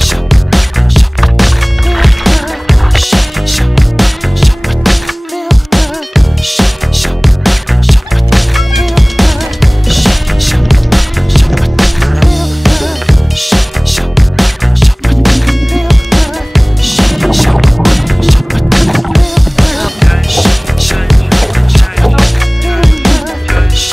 Show.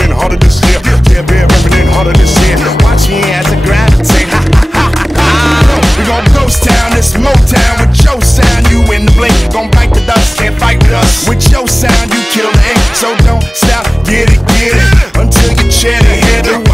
reppin' harder this year. Yeah, bear reppin' harder this year. Watch me as I gravitate. Ha ha ha ha. We gon' ghost town, this Motown with your sound. You in the blink, gon' bite the dust, can't fight with us. With your sound, you kill the ink. So don't stop, get it, get it until you chat ahead.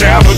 shower.